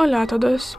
Hola a todos.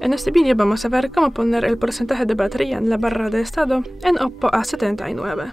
En este vídeo vamos a ver cómo poner el porcentaje de batería en la barra de estado en Oppo A79.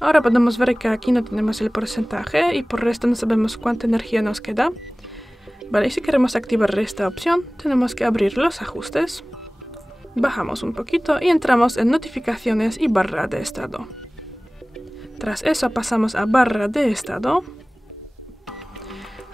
Ahora podemos ver que aquí no tenemos el porcentaje y por resto no sabemos cuánta energía nos queda. Vale, si queremos activar esta opción, tenemos que abrir los ajustes, bajamos un poquito y entramos en notificaciones y barra de estado. Tras eso pasamos a barra de estado.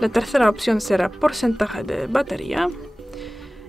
La tercera opción será porcentaje de batería.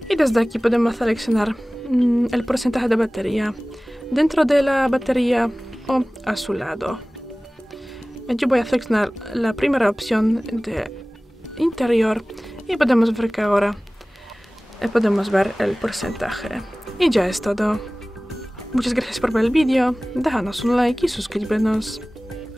Y desde aquí podemos seleccionar mm, el porcentaje de batería dentro de la batería o a su lado. Yo voy a seleccionar la primera opción de interior y podemos ver que ahora eh, podemos ver el porcentaje. Y ya es todo. Muchas gracias por ver el vídeo, déjanos un like y suscríbenos.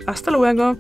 Hasta luego.